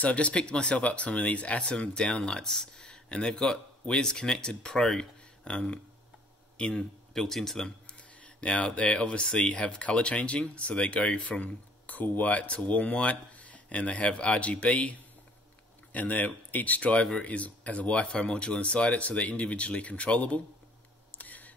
So I've just picked myself up some of these Atom downlights, and they've got Wiz Connected Pro um, in built into them. Now they obviously have color changing, so they go from cool white to warm white, and they have RGB, and each driver is has a Wi-Fi module inside it, so they're individually controllable,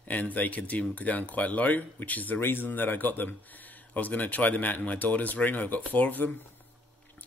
and they can dim down quite low, which is the reason that I got them. I was going to try them out in my daughter's room. I've got four of them,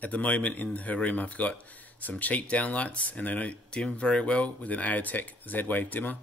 at the moment in her room I've got some cheap downlights and they don't dim very well with an Aeotec Z-Wave dimmer.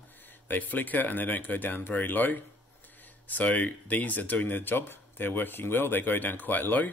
They flicker and they don't go down very low. So these are doing their job. They're working well. They go down quite low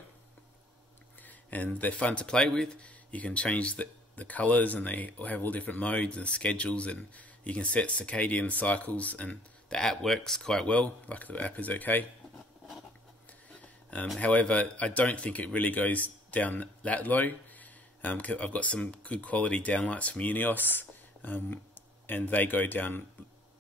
and they're fun to play with. You can change the, the colors and they have all different modes and schedules and you can set circadian cycles and the app works quite well. Like the app is okay. Um, however, I don't think it really goes down that low. Um, I've got some good quality downlights from Unios, um, and they go down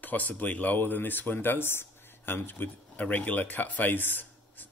possibly lower than this one does, um, with a regular cut phase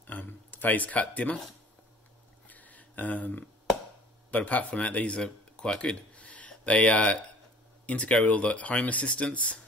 um, phase cut dimmer. Um, but apart from that, these are quite good. They uh, integrate with all the Home Assistants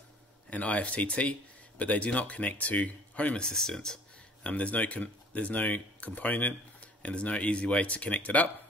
and IFTTT, but they do not connect to Home Assistant. Um, there's no there's no component and there's no easy way to connect it up.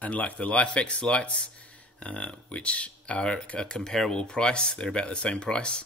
Unlike the LIFX lights, uh, which are a comparable price, they're about the same price.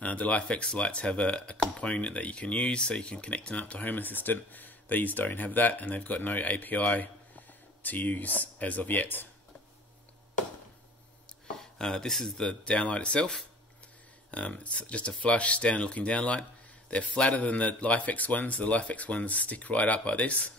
Uh, the LIFX lights have a, a, component that you can use so you can connect them up to Home Assistant. These don't have that and they've got no API to use as of yet. Uh, this is the downlight itself. Um, it's just a flush standard looking downlight. They're flatter than the LIFX ones. The LIFX ones stick right up like this.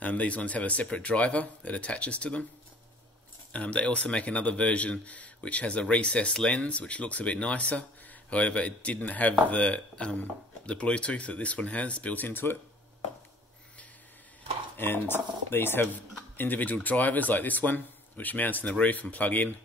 Um, these ones have a separate driver that attaches to them. Um, they also make another version which has a recessed lens, which looks a bit nicer. However, it didn't have the um, the Bluetooth that this one has built into it. And these have individual drivers like this one, which mounts in the roof and plug in.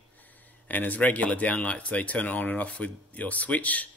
And as regular downlights, they turn it on and off with your switch.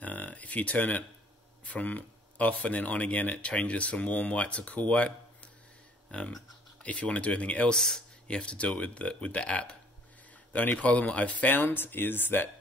Uh, if you turn it from off and then on again, it changes from warm white to cool white. Um, if you want to do anything else, you have to do it with the with the app. The only problem I've found is that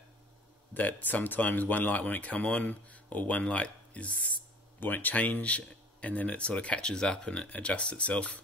that sometimes one light won't come on or one light is won't change, and then it sort of catches up and it adjusts itself.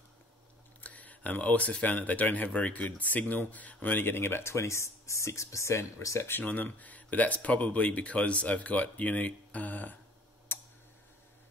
Um, I also found that they don't have very good signal. I'm only getting about 26% reception on them, but that's probably because I've got uni, uh,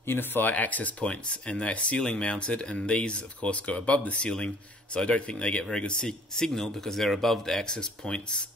UniFi access points and they're ceiling mounted and these of course go above the ceiling so I don't think they get very good si signal because they're above the access points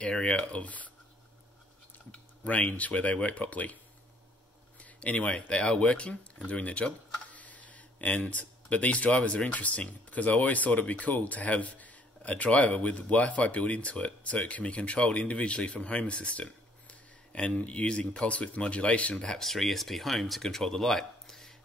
area of range where they work properly. Anyway, they are working and doing their job. And but these drivers are interesting because I always thought it'd be cool to have a driver with Wi-Fi built into it so it can be controlled individually from Home Assistant and using pulse width modulation, perhaps through ESP Home, to control the light.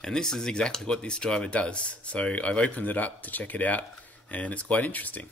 And this is exactly what this driver does. So I've opened it up to check it out, and it's quite interesting.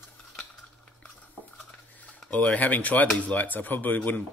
Although having tried these lights, I probably wouldn't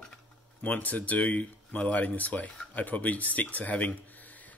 want to do my lighting this way. I'd probably stick to having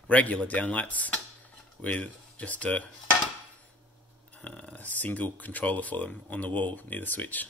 regular downlights with just a, a single controller for them on the wall near the switch.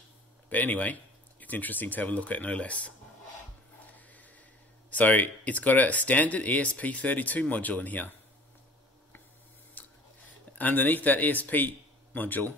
But anyway, it's interesting to have a look at no less. So it's got a standard ESP32 module in here. Underneath that ESP module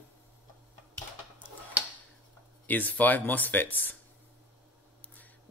is five MOSFETs,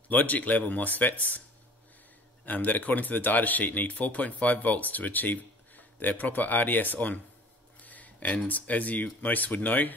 logic level MOSFETs, um, that according to the datasheet need 4.5 volts to achieve their proper RDS on. And as you most would know,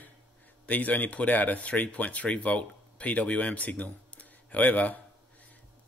these only put out a 3.3 volt PWM signal. However,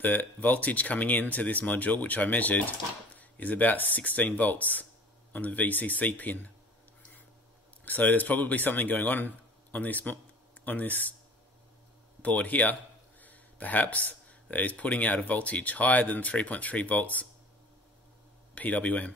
the voltage coming into this module, which I measured, is about 16 volts on the VCC pin. So there's probably something going on on this on this board here, perhaps, that is putting out a voltage higher than 3.3 volts PWM.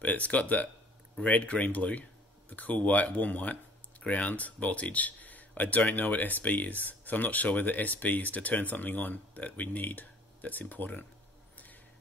But it's got the red, green, blue, the cool white, warm white ground voltage, I don't know what SB is, so I'm not sure whether SB is to turn something on that we need that's important.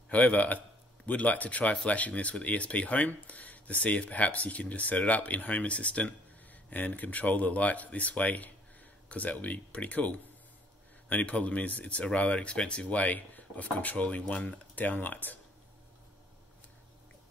However, I would like to try flashing this with ESP Home to see if perhaps you can just set it up in Home Assistant and control the light this way because that would be pretty cool. The Only problem is it's a rather expensive way of controlling one downlight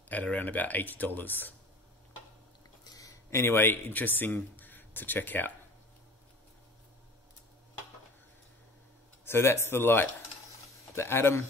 at around about $80. Anyway, interesting to check out. So that's the light, the Atom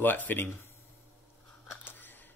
light fitting.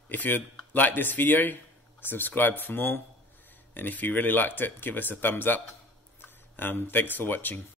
If you like this video, subscribe for more. And if you really liked it, give us a thumbs up. Um, thanks for watching.